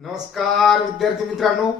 नमस्कार विद्यार्थी मित्रांनो.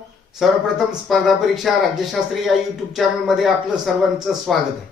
सर्वप्रथम स्पर्धा परीक्षा राज्यशास्त्री या युट्यूब चॅनलमध्ये आपलं सर्वांचं स्वागत आहे.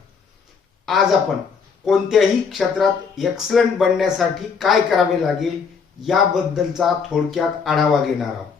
आज आपण कोणत्याही क्षेत्रात एक्सलंट बनण्यासाठी काय करावे लागेल याबद्दलचा थोडक्यात आढावा घेणार आहोत.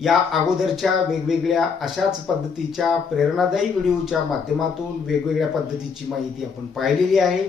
या अगोदरच्या वेगवेगळ्या अशाच पद्धतीच्या प्रेरणादायी व्हिडिओच्या माध्यमातून वेगवेगळ्या पद्धतीची माहिती आपण पाहिलेली आहे.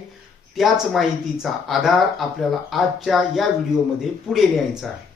त्याच माहितीचा आधार आपल्याला आजच्या या व्हिडिओमध्ये पुढे न्यायचा आहे.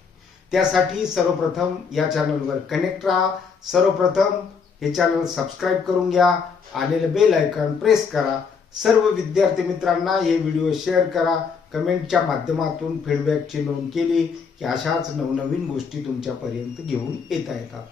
त्यासाठी सर्वप्रथम या चॅनलवर कनेक्ट राहा. सर्वप्रथम हे चॅनल सबस्क्राईब करून घ्या. आलेलं बेल आयकॉन प्रेस करा. सर्व विद्यार्थी मित्रांना हे व्हिडिओ शेअर करा. कमेंटच्या माध्यमातून फीडबॅकची नोंद केली की अशाच नवनवीन गोष्टी तुमच्यापर्यंत घेऊन येता येतात.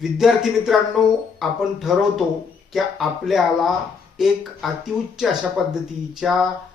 विद्यार्थी मित्रांनो आपण ठरवतो की आपल्याला एक अतिउच्च अशा पद्धतीच्या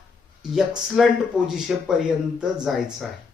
एक्सलंट पोझिशनपर्यंत जायचं आहे.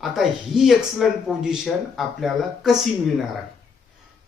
आता ही एक्सलंट पोझिशन आपल्याला कशी मिळणार आहे?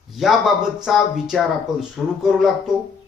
याबाबतचा विचार आपण सुरू करू लागतो.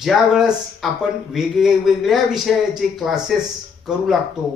ज्या वेळेस आपण वेगवेगळ्या विषयाचे क्लासेस करू लागतो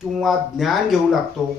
किंवा ज्ञान घेऊ लागतो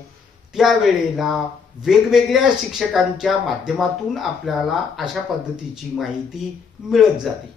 त्यावेळेला वेगवेगळ्या शिक्षकांच्या माध्यमातून आपल्याला अशा पद्धतीची माहिती मिळत जाते.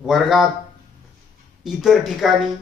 वर्गात इतर ठिकाणी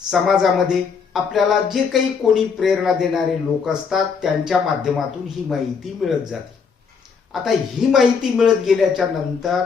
समाजामध्ये आपल्याला जे काही कोणी प्रेरणा देणारे लोक असतात त्यांच्या माध्यमातून ही माहिती मिळत जाते. आता ही माहिती मिळत गेल्याच्यानंतर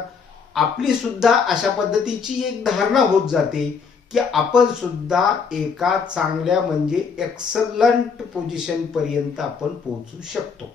आपली सुद्धा अशा पद्धतीची एक धारणा होत जाते की आपण सुद्धा एका चांगल्या म्हणजे एक्सलंट पोझिशन पर्यंत आपण पोहोचू शकतो.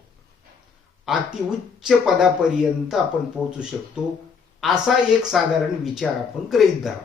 अतिउच्च पदापर्यंत आपण पोहोचू शकतो असा एक साधारण विचार आपण गृहित धरा.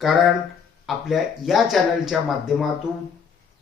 कारण आपल्या या चॅनलच्या माध्यमातून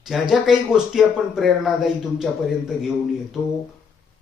ज्या ज्या काही गोष्टी आपण प्रेरणादायी तुमच्यापर्यंत घेऊन येतो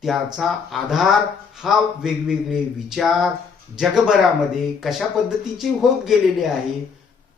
त्याचा आधार हा वेगवेगळे विचार जगभरामध्ये कशा पद्धतीचे होत गेलेले आहे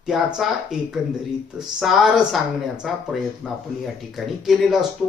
त्याचा एकंदरीत सार सांगण्याचा प्रयत्न आपण या ठिकाणी केलेला असतो.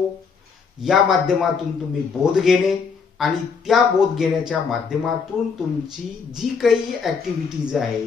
या माध्यमातून तुम्ही बोध घेणे आणि त्या बोध घेण्याच्या माध्यमातून तुमची जी काही ऍक्टिव्हिटीज आहे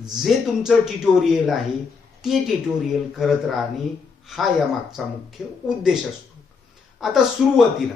जे तुमचं ट्युटोरियल आहे ते ट्युटोरियल करत राहणे हा या मागचा मुख्य उद्देश असतो. आता सुरुवातीला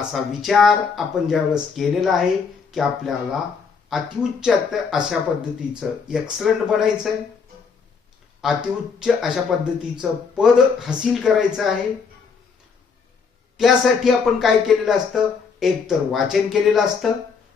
असा विचार आपण ज्यावेळेस केलेला आहे की आपल्याला अतिउच्च अशा पद्धतीचं एक्सलंट बनायचं आहे अतिउच्च अशा पद्धतीचं पद हासिल करायचं आहे. त्यासाठी आपण काय केलेलं असतं? एक तर वाचन केलेलं असतं.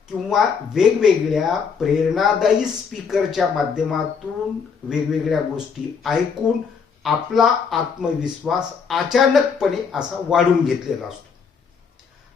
किंवा वेगवेगळ्या प्रेरणादायी स्पीकरच्या माध्यमातून वेगवेगळ्या गोष्टी ऐकून आपला आत्मविश्वास अचानकपणे असा वाढून घेतलेला असतो.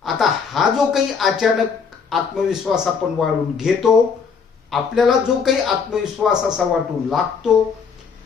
आता हा जो काही अचानक आत्मविश्वास आपण वाढून घेतो आपल्याला जो काही आत्मविश्वास असा वाटू लागतो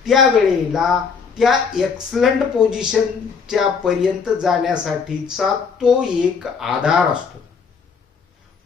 त्यावेळेला त्या एक्सलंट पोझिशनच्या पर्यंत जाण्यासाठीचा तो एक आधार असतो.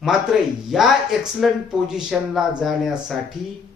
मात्र या एक्सलंट पोझिशनला जाण्यासाठी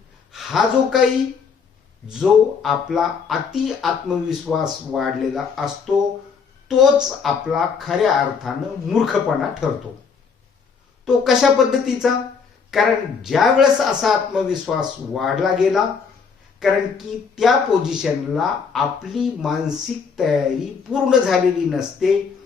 हा जो काही जो आपला अति आत्मविश्वास वाढलेला असतो तोच आपला खऱ्या अर्थानं मूर्खपणा ठरतो. तो कशा पद्धतीचा? कारण ज्या वेळेस असा आत्मविश्वास वाढला गेला कारण की त्या पोझिशनला आपली मानसिक तयारी पूर्ण झालेली नसते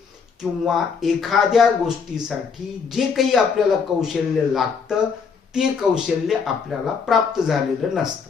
किंवा एखाद्या गोष्टीसाठी जे काही आपल्याला कौशल्य लागतं ते कौशल्य आपल्याला प्राप्त झालेलं नसतं.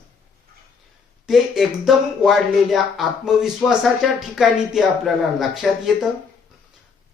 ते एकदम वाढलेल्या आत्मविश्वासाच्या ठिकाणी ते आपल्याला लक्षात येतं.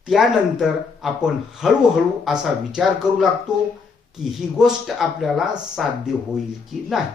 त्यानंतर आपण हळूहळू असा विचार करू लागतो की ही गोष्ट आपल्याला साध्य होईल की नाही.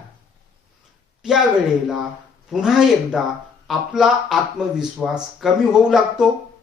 त्यावेळेला पुन्हा एकदा आपला आत्मविश्वास कमी होऊ लागतो.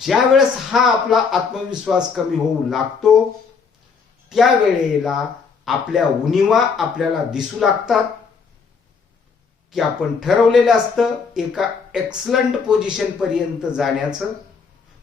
ज्या वेळेस हा आपला आत्मविश्वास कमी होऊ लागतो त्यावेळेला आपल्या उणीवा आपल्याला दिसू लागतात की आपण ठरवलेलं असतं एका एक्सलंट पोझिशन पर्यंत जाण्याचं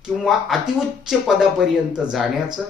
किंवा अतिउच्च पदापर्यंत जाण्याचं.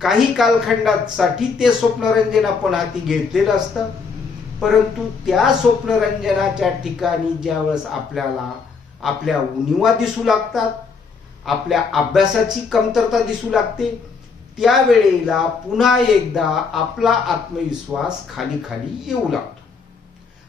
काही कालखंडासाठी ते स्वप्नरंजन आपण हाती घेतलेलं असतं परंतु त्या स्वप्नरंजनाच्या ठिकाणी ज्यावेळेस आपल्याला आपल्या उणिवा दिसू लागतात आपल्या अभ्यासाची कमतरता दिसू लागते. त्यावेळेला पुन्हा एकदा आपला आत्मविश्वास खाली खाली येऊ लागतो.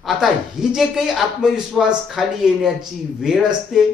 आता ही जे काही आत्मविश्वास खाली येण्याची वेळ असते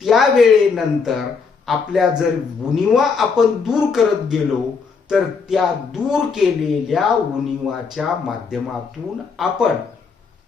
त्या वेळेनंतर आपल्या जर उणिवा आपण दूर करत गेलो तर त्या दूर केलेल्या उणिवाच्या माध्यमातून आपण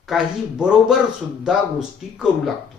काही बरोबर सुद्धा गोष्टी करू लागतो.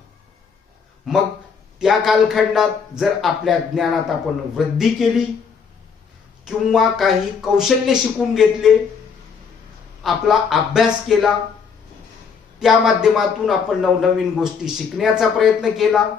मग त्या कालखंडात जर आपल्या ज्ञानात आपण वृद्धी केली किंवा काही कौशल्य शिकून घेतले आपला अभ्यास केला त्या माध्यमातून आपण नवनवीन गोष्टी शिकण्याचा प्रयत्न केला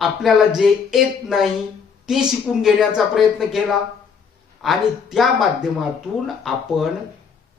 आपल्याला जे येत नाही ते शिकून घेण्याचा प्रयत्न केला आणि त्या माध्यमातून आपण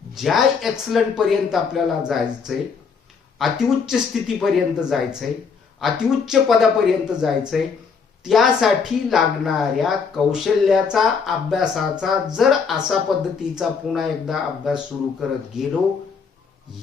ज्या एक्सलंट पर्यंत आपल्याला जायचंय अतिउच्च स्थितीपर्यंत जायचंय अतिउच्च पदापर्यंत जायचंय. त्यासाठी लागणाऱ्या कौशल्याचा अभ्यासाचा जर असा पद्धतीचा पुन्हा एकदा अभ्यास सुरू करत गेलो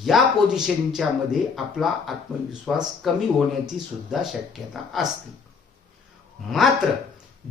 या पोझिशनच्या मध्ये आपला आत्मविश्वास कमी होण्याची सुद्धा शक्यता असते. मात्र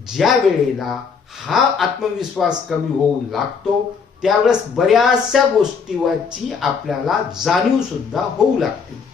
ज्या वेळेला हा आत्मविश्वास कमी होऊ लागतो त्यावेळेस बऱ्याचशा गोष्टीवरची आपल्याला जाणीव सुद्धा होऊ लागते.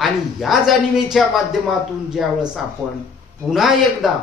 आणि या जाणीवेच्या माध्यमातून ज्यावेळेस आपण पुन्हा एकदा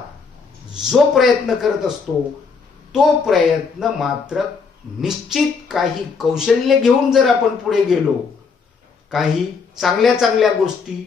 जो प्रयत्न करत असतो तो प्रयत्न मात्र निश्चित काही कौशल्य घेऊन जर आपण पुढे गेलो काही चांगल्या चांगल्या गोष्टी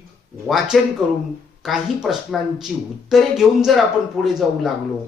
वाचन करून काही प्रश्नांची उत्तरे घेऊन जर आपण पुढे जाऊ लागलो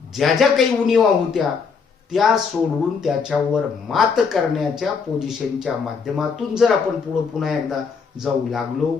ज्या ज्या काही उणीवा होत्या त्या सोडवून त्याच्यावर मात करण्याच्या पोझिशनच्या माध्यमातून जर आपण पुढे पुन्हा एकदा जाऊ लागलो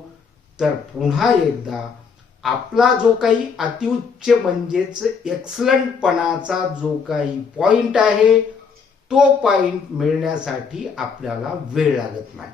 तर पुन्हा एकदा आपला जो काही अतिउच्च म्हणजेच एक्सलंटपणाचा जो काही पॉइंट आहे तो पॉइंट मिळण्यासाठी आपल्याला वेळ लागत नाही.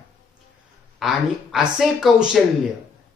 आणि असे कौशल्य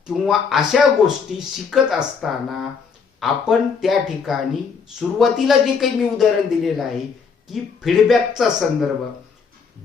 किंवा अशा गोष्टी शिकत असताना आपण त्या ठिकाणी सुरुवातीला जे काही मी उदाहरण दिलेलं आहे की फीडबॅकचा संदर्भ.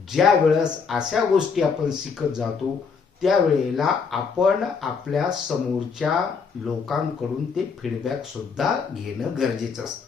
ज्या वेळेस अशा गोष्टी आपण शिकत जातो त्यावेळेला आपण आपल्या समोरच्या लोकांकडून ते फीडबॅक सुद्धा घेणं गरजेचं असतं.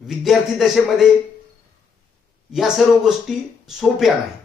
विद्यार्थी दशेमध्ये या सर्व गोष्टी सोप्या नाहीत.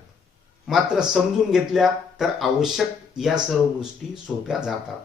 मात्र समजून घेतल्या तर आवश्यक या सर्व गोष्टी सोप्या जातात.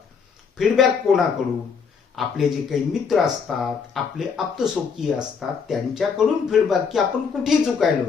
फीडबॅक कोणाकडून? आपले जे काही मित्र असतात आपले आप्तसोकी असतात त्यांच्याकडून फीडबॅक की आपण कुठे चुकायलो?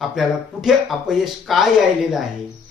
आपल्याला कुठे अपयश काय यायलेलं आहे?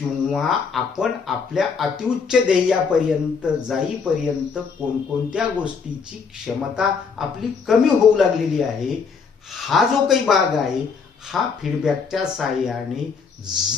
किंवा आपण आपल्या अतिउच्च ध्येयापर्यंत जाईपर्यंत कोणकोणत्या गोष्टीची क्षमता आपली कमी होऊ लागलेली आहे हा जो काही भाग आहे हा फीडबॅकच्या साह्याने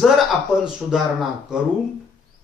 जर आपण सुधारणा करून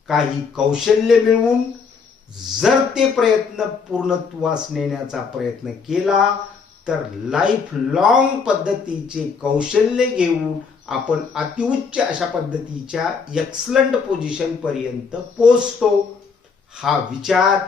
काही कौशल्य मिळवून जर ते प्रयत्न पूर्णत्वास नेण्याचा प्रयत्न केला तर लाईफ लॉंग पद्धतीचे कौशल्य घेऊन आपण अतिउच्च अशा पद्धतीच्या एक्सलंट पोझिशन पर्यंत पोचतो हा विचार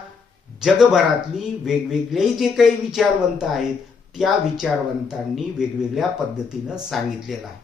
जगभरातली वेगवेगळे जे काही विचारवंत आहेत त्या विचारवंतांनी वेगवेगळ्या पद्धतीनं सांगितलेलं आहे.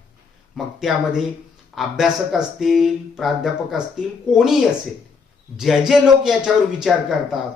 मग त्यामध्ये अभ्यासक असतील प्राध्यापक असतील कोणीही असेल जे जे लोक याच्यावर विचार करतात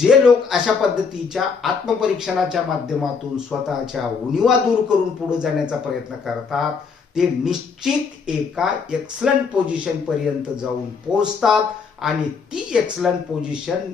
जे लोक अशा पद्धतीच्या आत्मपरीक्षणाच्या माध्यमातून स्वतःच्या उणीवा दूर करून पुढे जाण्याचा प्रयत्न करतात ते निश्चित एका एक्सलंट पोझिशन पर्यंत जाऊन पोहोचतात आणि ती एक्सलंट पोझिशन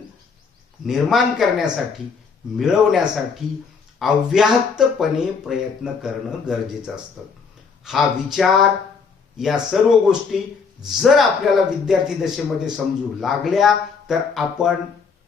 निर्माण करण्यासाठी मिळवण्यासाठी अव्याहतपणे प्रयत्न करणं गरजेचं असतं. हा विचार या सर्व गोष्टी जर आपल्याला विद्यार्थी दशेमध्ये समजू लागल्या तर आपण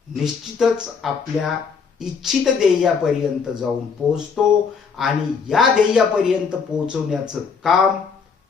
निश्चितच आपल्या इच्छित ध्येयापर्यंत जाऊन पोहोचतो आणि या ध्येयापर्यंत पोहोचवण्याचं काम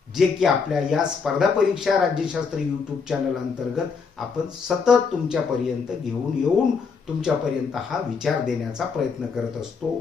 जे की आपल्या या स्पर्धा परीक्षा राज्यशास्त्र युट्यूब चॅनल अंतर्गत आपण सतत तुमच्यापर्यंत घेऊन येऊन तुमच्यापर्यंत हा विचार देण्याचा प्रयत्न करत असतो.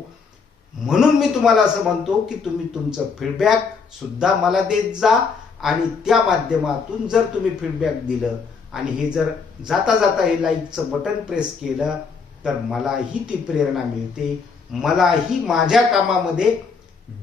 म्हणून मी तुम्हाला असं म्हणतो की तुम्ही तुमचं फीडबॅक सुद्धा मला देत जा आणि त्या माध्यमातून जर तुम्ही फीडबॅक दिलं आणि हे जर जाता जाता हे लाईकचं बटन प्रेस केलं तर मलाही ती प्रेरणा मिळते. मलाही माझ्या कामामध्ये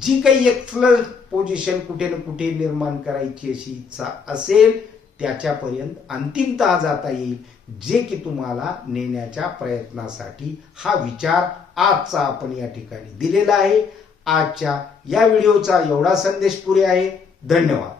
जी काही एक्सलन्स पोझिशन कुठे ना कुठे निर्माण करायची अशी इच्छा असेल त्याच्यापर्यंत अंतिमतः जाता येईल जे की तुम्हाला नेण्याच्या प्रयत्नासाठी हा विचार आजचा आपण या ठिकाणी दिलेला आहे. आजच्या या व्हिडिओचा एवढा संदेश पुरे आहे. धन्यवाद.